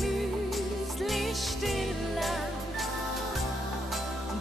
gemütlich stiller,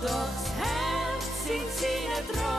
doch das Herz in seiner Träume.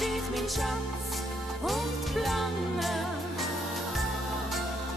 hab mein Schatz und Planer.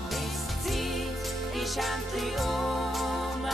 Bis die Zeit ist endlich umgegangen.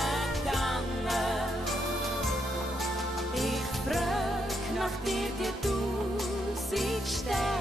Ich fröch nach dir die tausend Sterne.